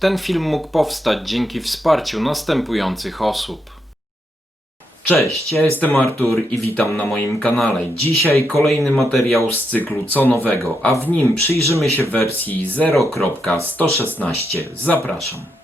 Ten film mógł powstać dzięki wsparciu następujących osób. Cześć, ja jestem Artur i witam na moim kanale. Dzisiaj kolejny materiał z cyklu Co Nowego, a w nim przyjrzymy się wersji 0.116. Zapraszam.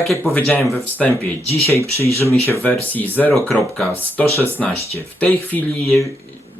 Tak jak powiedziałem we wstępie, dzisiaj przyjrzymy się wersji 0.116. W tej chwili je-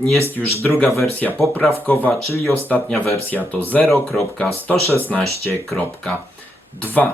jest już druga wersja poprawkowa, czyli ostatnia wersja to 0.116.2.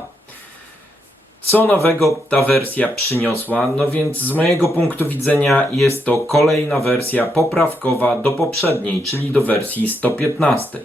Co nowego ta wersja przyniosła? No więc z mojego punktu widzenia jest to kolejna wersja poprawkowa do poprzedniej, czyli do wersji 115.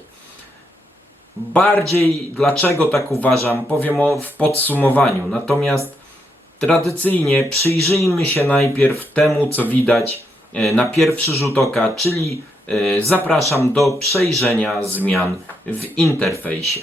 Bardziej dlaczego tak uważam, powiem o, w podsumowaniu. Natomiast tradycyjnie przyjrzyjmy się najpierw temu, co widać e, na pierwszy rzut oka, czyli e, zapraszam do przejrzenia zmian w interfejsie.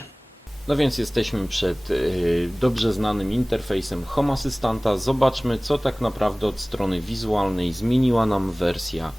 No więc jesteśmy przed y, dobrze znanym interfejsem Home Assistanta. Zobaczmy, co tak naprawdę od strony wizualnej zmieniła nam wersja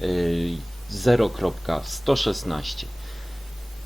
y, 0.116.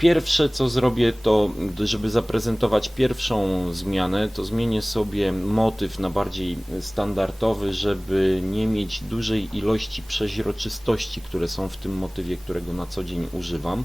Pierwsze co zrobię to, żeby zaprezentować pierwszą zmianę, to zmienię sobie motyw na bardziej standardowy, żeby nie mieć dużej ilości przeźroczystości, które są w tym motywie, którego na co dzień używam.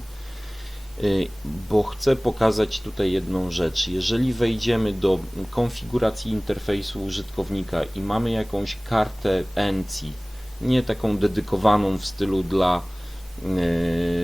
Y, Bo chcę pokazać tutaj jedną rzecz. Jeżeli wejdziemy do konfiguracji interfejsu użytkownika i mamy jakąś kartę ENCI, nie taką dedykowaną w stylu dla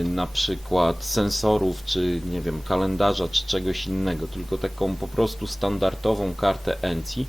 na przykład sensorów, czy nie wiem, kalendarza, czy czegoś innego, tylko taką po prostu standardową kartę ENCI,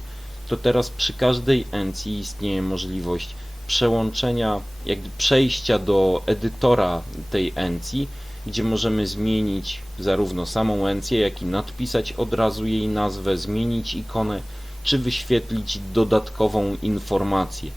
to teraz przy każdej ENCI istnieje możliwość przełączenia, jakby przejścia do edytora tej ENCI, gdzie możemy zmienić zarówno samą encję, jak i nadpisać od razu jej nazwę, zmienić ikonę, czy wyświetlić dodatkową informację.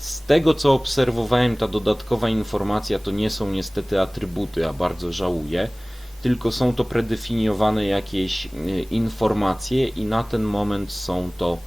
Z tego co obserwowałem, ta dodatkowa informacja to nie są niestety atrybuty, a bardzo żałuję, tylko są to predefiniowane jakieś y, informacje i na ten moment są to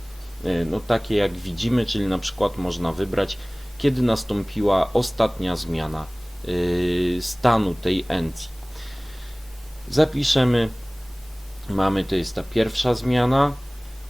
y, no, takie jak widzimy, czyli na przykład można wybrać, kiedy nastąpiła ostatnia zmiana y, stanu tej encji. Zapiszemy, mamy, to jest ta pierwsza zmiana.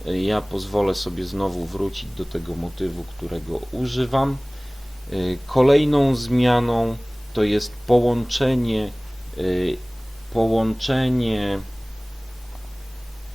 Ja pozwolę sobie znowu wrócić do tego motywu, którego używam. Y, Kolejną zmianą to jest połączenie, y, połączenie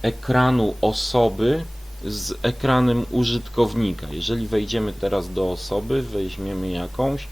ekranu osoby z ekranem użytkownika. Jeżeli wejdziemy teraz do osoby, weźmiemy jakąś,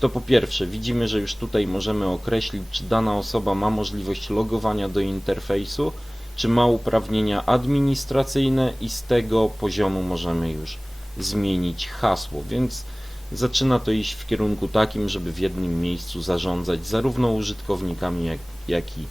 to po pierwsze widzimy, że już tutaj możemy określić, czy dana osoba ma możliwość logowania do interfejsu, czy ma uprawnienia administracyjne i z tego poziomu możemy już zmienić hasło, więc zaczyna to iść w kierunku takim, żeby w jednym miejscu zarządzać zarówno użytkownikami, jak, jak i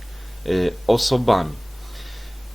y, osobami.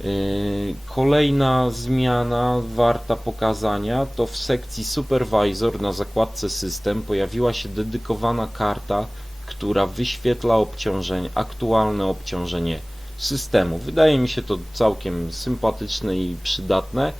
Y, Kolejna zmiana warta pokazania to w sekcji Supervisor na zakładce System pojawiła się dedykowana karta, która wyświetla obciążenie, aktualne obciążenie systemu. Wydaje mi się to całkiem sympatyczne i przydatne.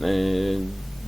Yy,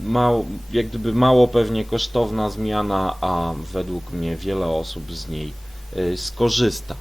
Mało, jak gdyby mało pewnie kosztowna zmiana, a według mnie wiele osób z niej yy, skorzysta.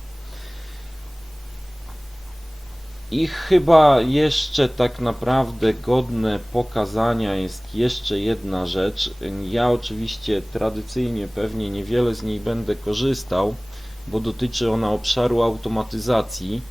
I chyba jeszcze tak naprawdę godne pokazania jest jeszcze jedna rzecz. Ja oczywiście tradycyjnie pewnie niewiele z niej będę korzystał, bo dotyczy ona obszaru automatyzacji,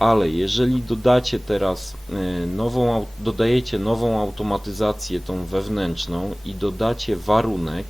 ale jeżeli dodacie teraz y, nową, dodajecie nową automatyzację tą wewnętrzną i dodacie warunek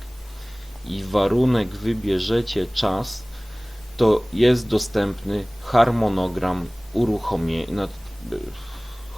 i warunek wybierzecie czas, to jest dostępny harmonogram uruchomienia,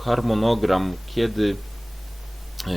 harmonogram, kiedy e,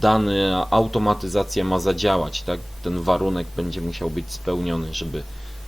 dana automatyzacja ma zadziałać, tak? Ten warunek będzie musiał być spełniony, żeby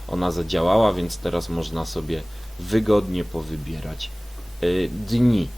ona zadziałała, więc teraz można sobie wygodnie powybierać e, dni.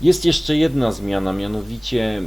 Jest jeszcze jedna zmiana, mianowicie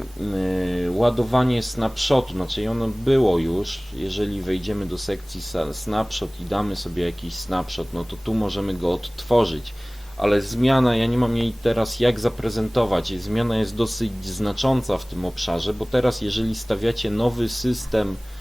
y, ładowanie snapshotu, znaczy ono było już, jeżeli wejdziemy do sekcji snapshot i damy sobie jakiś snapshot, no to tu możemy go odtworzyć, ale zmiana, ja nie mam jej teraz jak zaprezentować. Zmiana jest dosyć znacząca w tym obszarze, bo teraz jeżeli stawiacie nowy system e,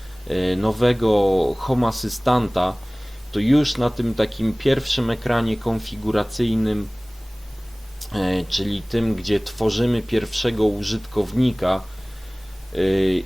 nowego Home Assistanta, to już na tym takim pierwszym ekranie konfiguracyjnym, e, czyli tym, gdzie tworzymy pierwszego użytkownika, e,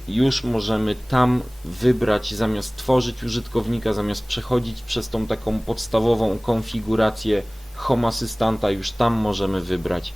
już możemy tam wybrać, zamiast tworzyć użytkownika, zamiast przechodzić przez tą taką podstawową konfigurację Home Assistanta, już tam możemy wybrać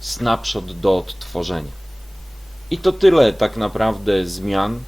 snapshot do odtworzenia. I to tyle tak naprawdę zmian.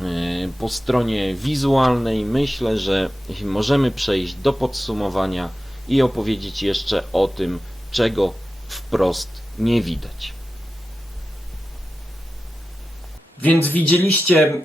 Yy, Po stronie wizualnej myślę, że możemy przejść do podsumowania i opowiedzieć jeszcze o tym, czego wprost nie widać. Więc widzieliście e,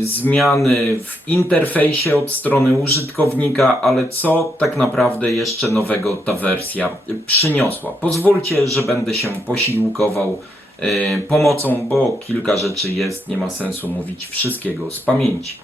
zmiany w interfejsie od strony użytkownika, ale co tak naprawdę jeszcze nowego ta wersja przyniosła? Pozwólcie, że będę się posiłkował e, pomocą, bo kilka rzeczy jest, nie ma sensu mówić wszystkiego z pamięci.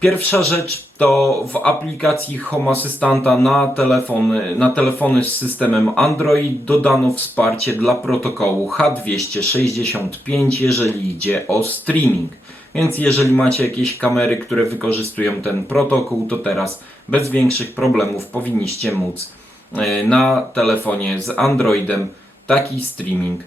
Pierwsza rzecz to w aplikacji Home Assistanta na, telefon, na telefony z systemem Android dodano wsparcie dla protokołu H265, jeżeli idzie o streaming. Więc jeżeli macie jakieś kamery, które wykorzystują ten protokół, to teraz bez większych problemów powinniście móc e, na telefonie z Androidem taki streaming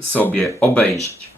sobie obejrzeć.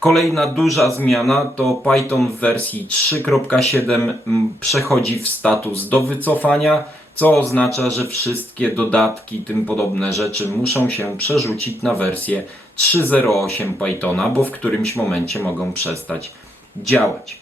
Kolejna duża zmiana to Python w wersji 3.7 mm, przechodzi w status do wycofania, co oznacza, że wszystkie dodatki i tym podobne rzeczy muszą się przerzucić na wersję 3.08 Pythona, bo w którymś momencie mogą przestać działać.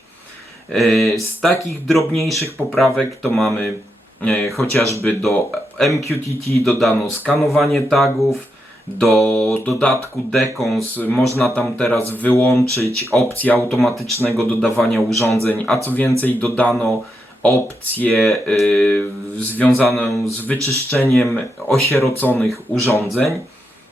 E, Z takich drobniejszych poprawek to mamy e, chociażby do MQTT dodano skanowanie tagów, do dodatku Decons można tam teraz wyłączyć opcję automatycznego dodawania urządzeń, a co więcej dodano opcję y, związaną z wyczyszczeniem osieroconych urządzeń.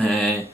Y,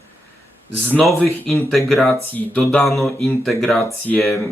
z nowych integracji dodano integrację,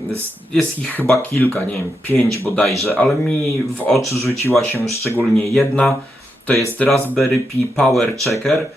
jest ich chyba kilka, nie wiem, pięć bodajże, ale mi w oczy rzuciła się szczególnie jedna. To jest Raspberry Pi Power Checker,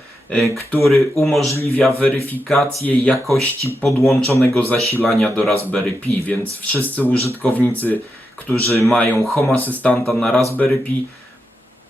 który umożliwia weryfikację jakości podłączonego zasilania do Raspberry Pi, więc wszyscy użytkownicy, którzy mają Home Assistanta na Raspberry Pi,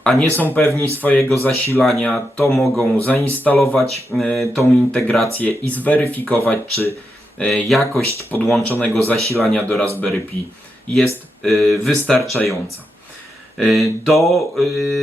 a nie są pewni swojego zasilania, to mogą zainstalować e, tą integrację i zweryfikować, czy e, jakość podłączonego zasilania do Raspberry Pi jest e, wystarczająca. E, Do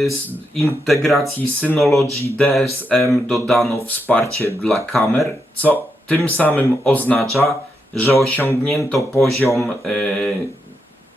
s- integracji Synology DSM dodano wsparcie dla kamer, co tym samym oznacza, że osiągnięto poziom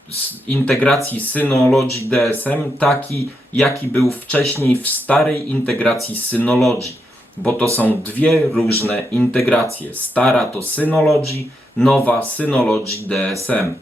z integracji Synology DSM taki, jaki był wcześniej w starej integracji Synology, bo to są dwie różne integracje. Stara to Synology, nowa Synology DSM.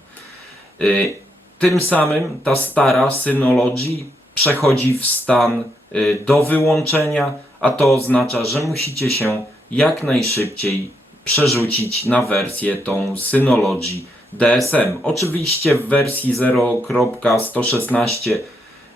Tym samym ta stara Synology przechodzi w stan y, do wyłączenia, a to oznacza, że musicie się jak najszybciej przerzucić na wersję tą Synology DSM. Oczywiście w wersji 0.116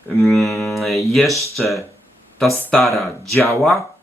mm, jeszcze ta stara działa,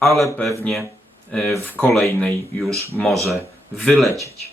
ale pewnie y, w kolejnej już może wylecieć.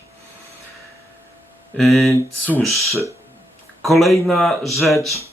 Y, Cóż, kolejna rzecz,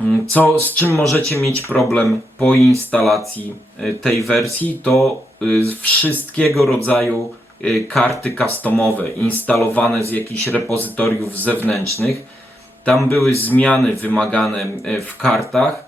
mm, co, z czym możecie mieć problem po instalacji y, tej wersji, to y, wszystkiego rodzaju y, karty customowe instalowane z jakichś repozytoriów zewnętrznych. Tam były zmiany wymagane w kartach,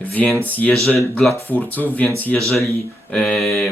więc jeżeli dla twórców, więc jeżeli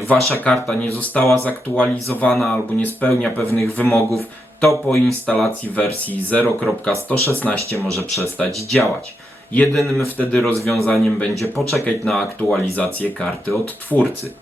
wasza karta nie została zaktualizowana albo nie spełnia pewnych wymogów, to po instalacji wersji 0.116 może przestać działać. Jedynym wtedy rozwiązaniem będzie poczekać na aktualizację karty od twórcy.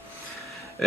E,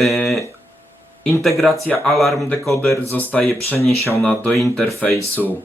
Integracja Alarm Decoder zostaje przeniesiona do interfejsu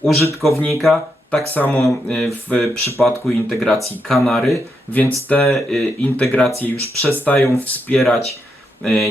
użytkownika. Tak samo y, w przypadku integracji Kanary, więc te y, integracje już przestają wspierać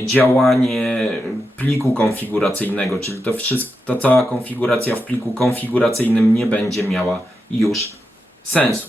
działanie pliku konfiguracyjnego, czyli to wszystko, ta cała konfiguracja w pliku konfiguracyjnym nie będzie miała już sensu.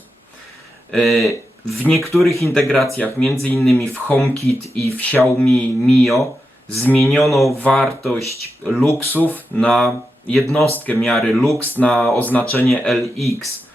Y, W niektórych integracjach, między innymi w HomeKit i w Xiaomi Mio, zmieniono wartość luksów na jednostkę miary lux na oznaczenie LX.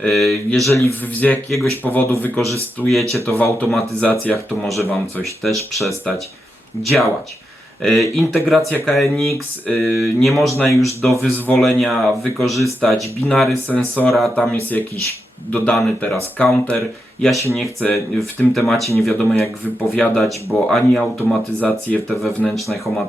Y, Jeżeli z jakiegoś powodu wykorzystujecie to w automatyzacjach, to może Wam coś też przestać działać. Y, Integracja KNX y, nie można już do wyzwolenia wykorzystać binary sensora, tam jest jakiś dodany teraz counter. Ja się nie chcę w tym temacie nie wiadomo jak wypowiadać, bo ani automatyzacje te wewnętrzne Home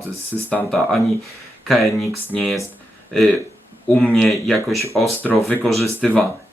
ani KNX nie jest y, u mnie jakoś ostro wykorzystywane.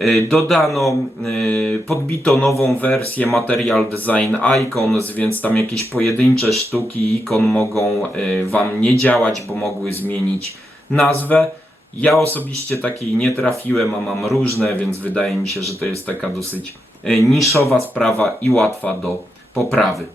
Y, Dodano, y, podbito nową wersję Material Design Icons, więc tam jakieś pojedyncze sztuki ikon mogą y, Wam nie działać, bo mogły zmienić nazwę. Ja osobiście takiej nie trafiłem, a mam różne, więc wydaje mi się, że to jest taka dosyć niszowa sprawa i łatwa do poprawy.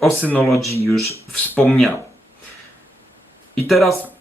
O Synology już wspomniałem. I teraz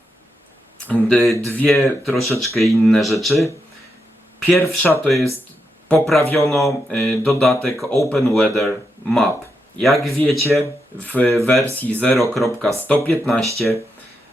dwie troszeczkę inne rzeczy. Pierwsza to jest poprawiono y, dodatek Open Weather Map. Jak wiecie, w wersji 0.115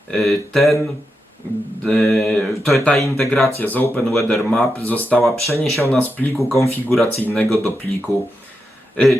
y, ten y, to ta integracja z Open Weather Map została przeniesiona z pliku konfiguracyjnego do pliku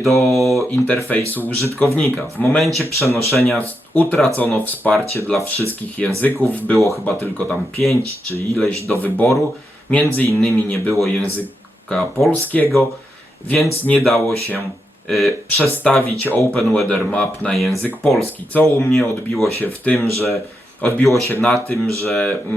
do interfejsu użytkownika. W momencie przenoszenia utracono wsparcie dla wszystkich języków. Było chyba tylko tam 5 czy ileś do wyboru. Między innymi nie było języka polskiego, więc nie dało się y, przestawić Open Weather Map na język polski. Co u mnie odbiło się w tym, że odbiło się na tym, że e,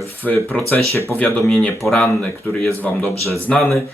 w procesie powiadomienie poranne, który jest Wam dobrze znany,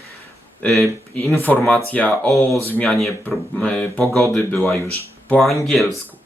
y, informacja o zmianie y, pogody była już po angielsku.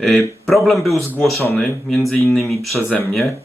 Y, Problem był zgłoszony między innymi przeze mnie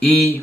i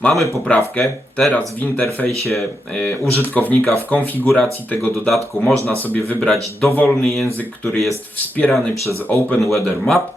mamy poprawkę. Teraz w interfejsie y, użytkownika w konfiguracji tego dodatku można sobie wybrać dowolny język, który jest wspierany przez Open Weather Map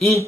i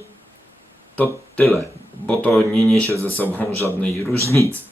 to tyle, bo to nie niesie ze sobą żadnej różnicy.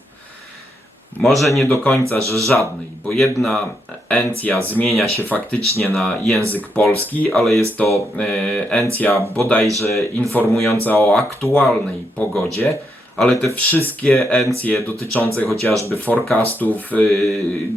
Może nie do końca, że żadnej, bo jedna encja zmienia się faktycznie na język polski, ale jest to e, encja bodajże informująca o aktualnej pogodzie, ale te wszystkie encje dotyczące chociażby forecastów, y,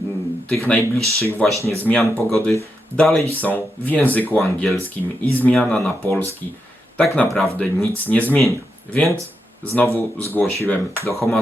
tych najbliższych właśnie zmian pogody, dalej są w języku angielskim i zmiana na polski tak naprawdę nic nie zmienia. Więc znowu zgłosiłem do Home.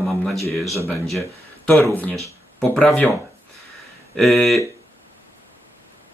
Mam nadzieję, że będzie to również poprawione. Yy,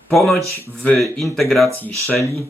Ponoć w integracji Shelly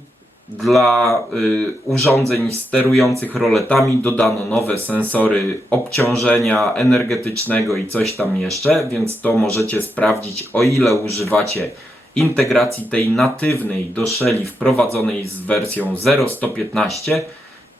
dla y, urządzeń sterujących roletami dodano nowe sensory obciążenia energetycznego i coś tam jeszcze, więc to możecie sprawdzić o ile używacie integracji tej natywnej do Shelly wprowadzonej z wersją 0.115.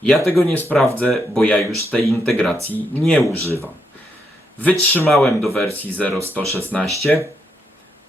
Ja tego nie sprawdzę, bo ja już tej integracji nie używam. Wytrzymałem do wersji 0.116.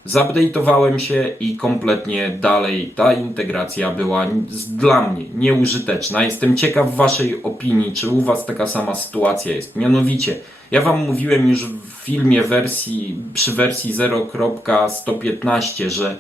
Zupdate'owałem się i kompletnie dalej ta integracja była dla mnie nieużyteczna. Jestem ciekaw Waszej opinii, czy u Was taka sama sytuacja jest. Mianowicie, ja Wam mówiłem już w filmie wersji, przy wersji 0.115, że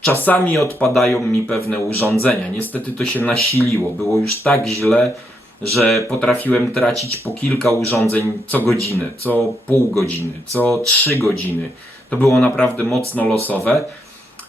czasami odpadają mi pewne urządzenia. Niestety to się nasiliło. Było już tak źle, że potrafiłem tracić po kilka urządzeń co godzinę, co pół godziny, co trzy godziny. To było naprawdę mocno losowe.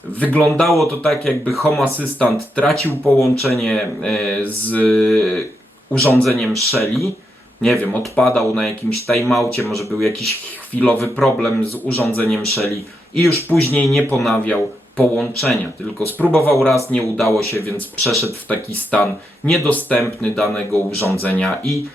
Wyglądało to tak, jakby Home Assistant tracił połączenie e, z urządzeniem Shelly. Nie wiem, odpadał na jakimś timeoutie, może był jakiś chwilowy problem z urządzeniem Shelly i już później nie ponawiał połączenia, tylko spróbował raz, nie udało się, więc przeszedł w taki stan niedostępny danego urządzenia i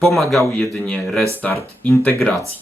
pomagał jedynie restart integracji.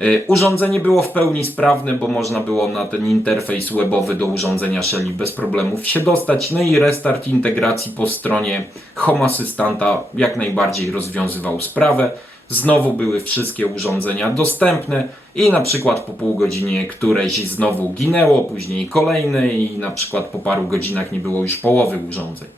Y, Urządzenie było w pełni sprawne, bo można było na ten interfejs webowy do urządzenia Shelly bez problemów się dostać. No i restart integracji po stronie Home Assistanta jak najbardziej rozwiązywał sprawę. Znowu były wszystkie urządzenia dostępne i na przykład po pół godzinie któreś znowu ginęło, później kolejne i na przykład po paru godzinach nie było już połowy urządzeń.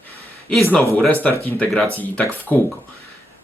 I znowu restart integracji i tak w kółko.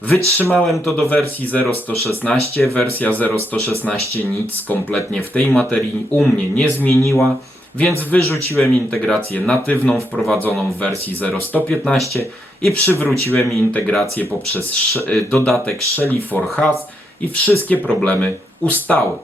Wytrzymałem to do wersji 0.116. Wersja 0.116 nic kompletnie w tej materii u mnie nie zmieniła, więc wyrzuciłem integrację natywną wprowadzoną w wersji 0.115 i przywróciłem integrację poprzez y, dodatek Shelly for Has i wszystkie problemy ustały.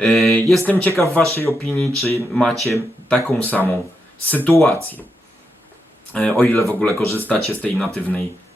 Y, Jestem ciekaw Waszej opinii, czy macie taką samą sytuację. E, o ile w ogóle korzystacie z tej natywnej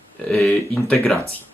integracji.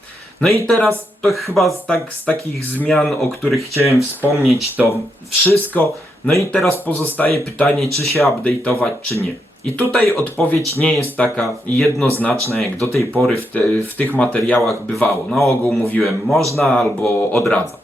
No i teraz to chyba z, tak, z takich zmian, o których chciałem wspomnieć, to wszystko. No i teraz pozostaje pytanie, czy się update'ować, czy nie. I tutaj odpowiedź nie jest taka jednoznaczna, jak do tej pory w, te, w tych materiałach bywało. Na ogół mówiłem można albo odradzam.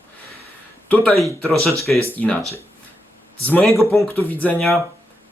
Tutaj troszeczkę jest inaczej. Z mojego punktu widzenia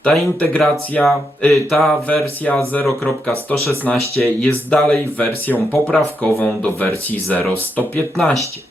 ta integracja, y, ta wersja 0.116 jest dalej wersją poprawkową do wersji 0.115.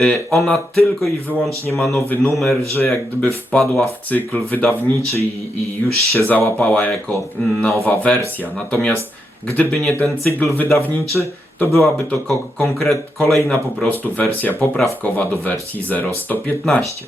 Y, Ona tylko i wyłącznie ma nowy numer, że jak gdyby wpadła w cykl wydawniczy i, i już się załapała jako nowa wersja. Natomiast gdyby nie ten cykl wydawniczy, to byłaby to ko- konkret, kolejna po prostu wersja poprawkowa do wersji 0.115.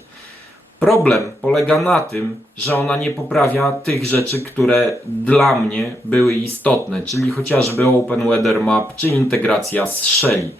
Problem polega na tym, że ona nie poprawia tych rzeczy, które dla mnie były istotne, czyli chociażby Open Weather Map czy integracja z Shelly.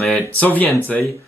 E, Co więcej,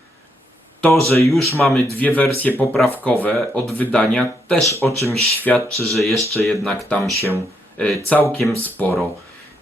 to, że już mamy dwie wersje poprawkowe od wydania, też o czymś świadczy, że jeszcze jednak tam się e, całkiem sporo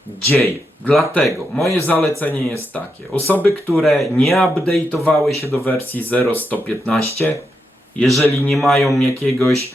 dzieje. Dlatego moje zalecenie jest takie: osoby, które nie update'owały się do wersji 0.115, jeżeli nie mają jakiegoś,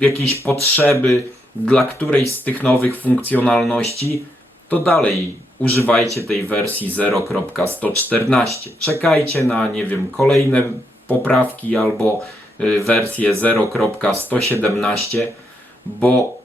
jakiejś potrzeby dla którejś z tych nowych funkcjonalności, to dalej używajcie tej wersji 0.114. Czekajcie na, nie wiem, kolejne poprawki albo y, wersję 0.117, bo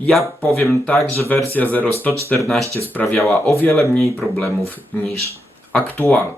ja powiem tak, że wersja 0.114 sprawiała o wiele mniej problemów niż aktualna.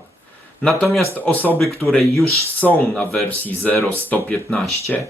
Natomiast osoby, które już są na wersji 0.115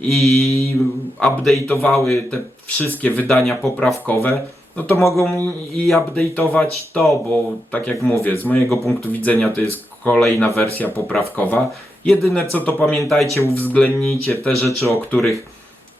i update'owały te wszystkie wydania poprawkowe, no to mogą i update'ować to, bo tak jak mówię, z mojego punktu widzenia to jest kolejna wersja poprawkowa. Jedyne co to pamiętajcie, uwzględnijcie te rzeczy, o których,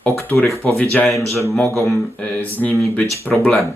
o których powiedziałem, że mogą e, z nimi być problemy.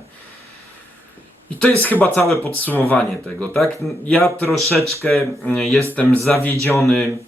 I to jest chyba całe podsumowanie tego, tak? Ja troszeczkę mm, jestem zawiedziony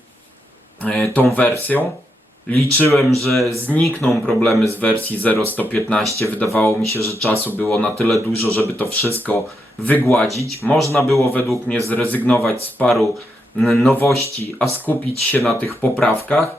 e, tą wersją. Liczyłem, że znikną problemy z wersji 0.115. Wydawało mi się, że czasu było na tyle dużo, żeby to wszystko wygładzić. Można było według mnie zrezygnować z paru nowości, a skupić się na tych poprawkach,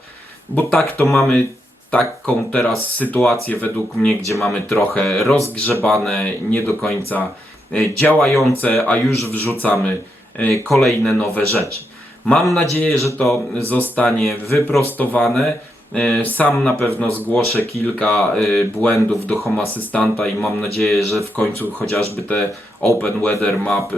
bo tak to mamy taką teraz sytuację według mnie, gdzie mamy trochę rozgrzebane, nie do końca e, działające, a już wrzucamy e, kolejne nowe rzeczy. Mam nadzieję, że to zostanie wyprostowane. E, Sam na pewno zgłoszę kilka e, błędów do Home Assistanta i mam nadzieję, że w końcu chociażby te Open Weather Map e,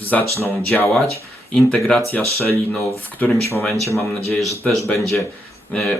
zaczną działać. Integracja Shelly, no w którymś momencie mam nadzieję, że też będzie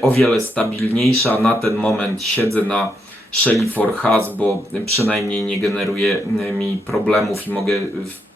o wiele stabilniejsza. Na ten moment siedzę na Shelly for Has, bo przynajmniej nie generuje mi problemów i mogę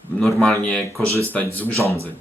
normalnie korzystać z urządzeń.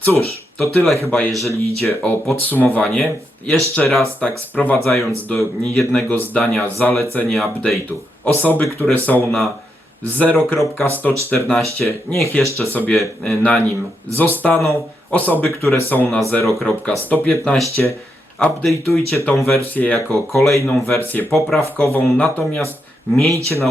Cóż, to tyle chyba, jeżeli idzie o podsumowanie. Jeszcze raz, tak sprowadzając do jednego zdania, zalecenie update'u. Osoby, które są na 0.114, niech jeszcze sobie e, na nim zostaną. Osoby, które są na 0.115, update'ujcie tą wersję jako kolejną wersję poprawkową, natomiast miejcie na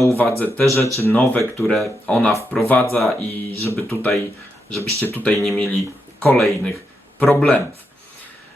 uwadze te rzeczy nowe, które ona wprowadza i żeby tutaj, żebyście tutaj nie mieli kolejnych problemów.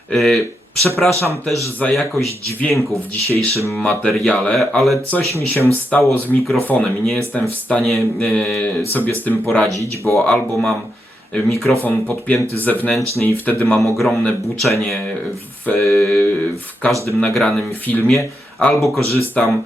Yy, Przepraszam też za jakość dźwięku w dzisiejszym materiale, ale coś mi się stało z mikrofonem i nie jestem w stanie yy, sobie z tym poradzić, bo albo mam mikrofon podpięty zewnętrzny i wtedy mam ogromne buczenie w, yy, w każdym nagranym filmie, albo korzystam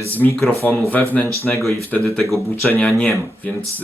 z mikrofonu wewnętrznego i wtedy tego buczenia nie ma, więc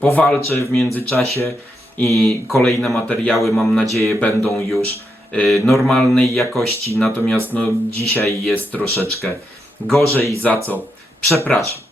powalczę w międzyczasie i kolejne materiały mam nadzieję będą już y, normalnej jakości, natomiast no, dzisiaj jest troszeczkę gorzej, za co przepraszam.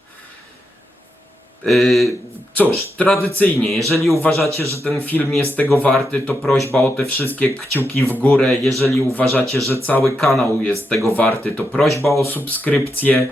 Yy, Cóż, tradycyjnie, jeżeli uważacie, że ten film jest tego warty, to prośba o te wszystkie kciuki w górę. Jeżeli uważacie, że cały kanał jest tego warty, to prośba o subskrypcję.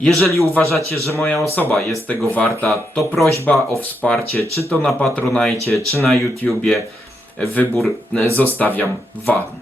Jeżeli uważacie, że moja osoba jest tego warta, to prośba o wsparcie, czy to na Patronajcie, czy na YouTubie. Wybór e, zostawiam Wam.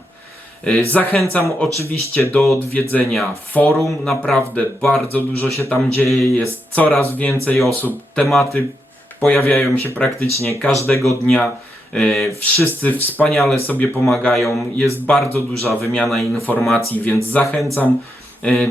E, Zachęcam oczywiście do odwiedzenia forum. Naprawdę bardzo dużo się tam dzieje, jest coraz więcej osób. Tematy pojawiają się praktycznie każdego dnia. E, Wszyscy wspaniale sobie pomagają. Jest bardzo duża wymiana informacji, więc zachęcam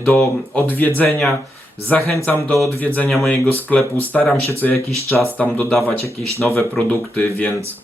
do odwiedzenia. Zachęcam do odwiedzenia mojego sklepu. Staram się co jakiś czas tam dodawać jakieś nowe produkty, więc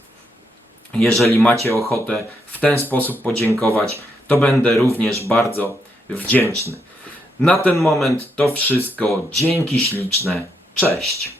jeżeli macie ochotę w ten sposób podziękować, to będę również bardzo wdzięczny. Na ten moment to wszystko. Dzięki śliczne. Cześć.